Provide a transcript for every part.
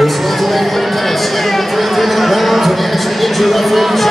This is the way we're going to for three minute action referee.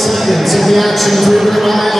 Seconds in the action program.